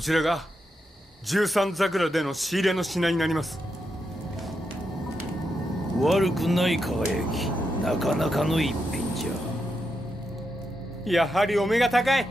こちらが十三桜での仕入れの品になります。悪くない輝き。なかなかの一品じゃ。やはりお目が高い。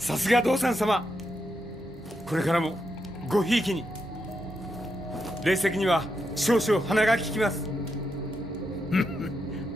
さすが道産様。これからもごひいきに。霊石には少々鼻が利きます。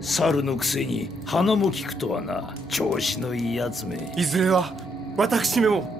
猿のくせに鼻も利くとはな。調子のいいやつめ。いずれは私めも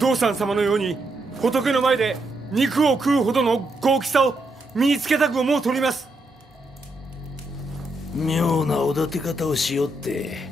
道産様のように仏の前で肉を食うほどの豪気さを身につけたく思うとります。妙なおだて方をしよって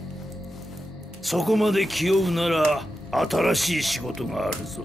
そこまで気負うなら新しい仕事があるぞ。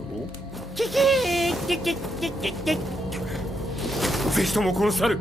ぜひともこの猿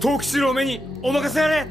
藤吉郎目にお任せあれ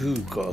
食うか？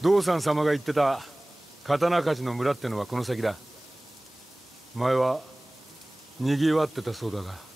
道産様が言ってた刀鍛冶の村ってのはこの先だ。前はにぎわってたそうだが。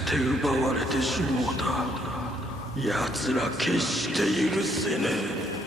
て奪われてしもうた。奴ら決して許せねえ。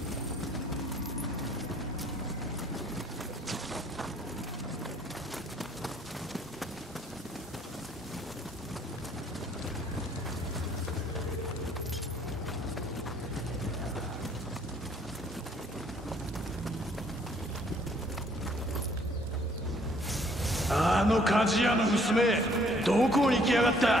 の鍛冶屋の娘どこに行きやがった？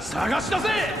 探し出せ！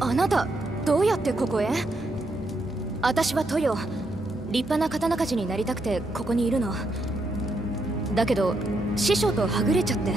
あなたどうやってここへ？私はトヨ立派な刀鍛冶になりたくてここにいるの。だけど師匠とはぐれちゃって。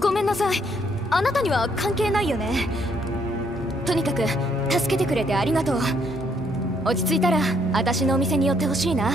ごめんなさい。あなたには関係ないよね。とにかく助けてくれてありがとう。落ち着いたら私のお店に寄ってほしいな。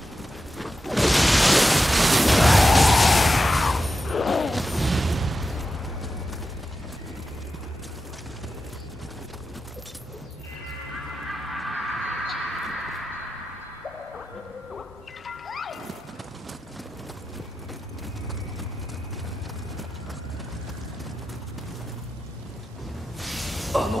あの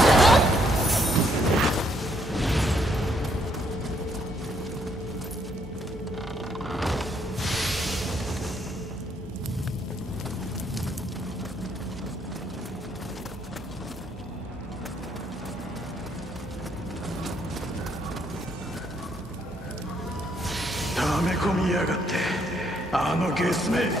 あのゲ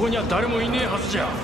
ここには誰もいねえはずじゃ。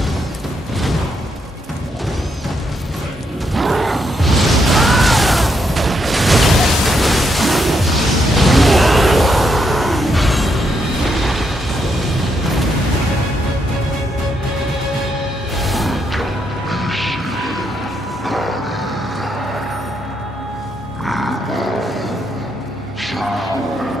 ああ。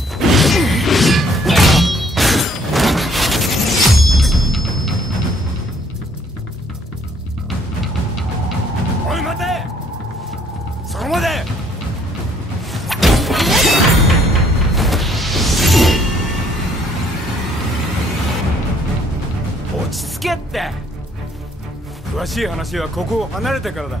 しい話はここを離れてからだ。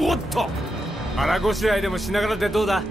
おっと腹ごしらえでもしながらでどうだ？ん？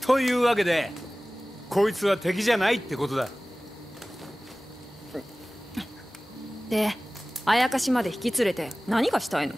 というわけでこいつは敵じゃないってことだ。であやかしまで引き連れて何がしたいの？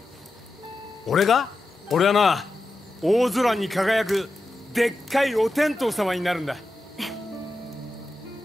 俺が？俺はな大空に輝くでっかいお天道様になるんだ。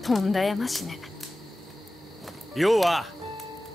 とんだやましね。要は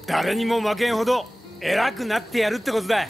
誰にも負けんほど偉くなってやるってことだ。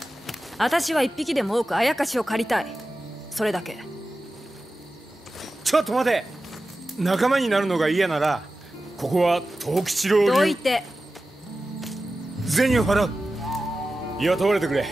私は一匹でも多くあやかしを借りたい。それだけ。ちょっと待て。仲間になるのが嫌ならここは藤吉郎流。どいて銭を払う。雇われてくれ。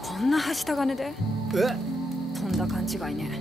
こんなはした金で？え？とんだ勘違いね。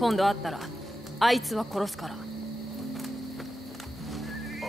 今度会ったらあいつは殺すから。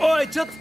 おいちょっと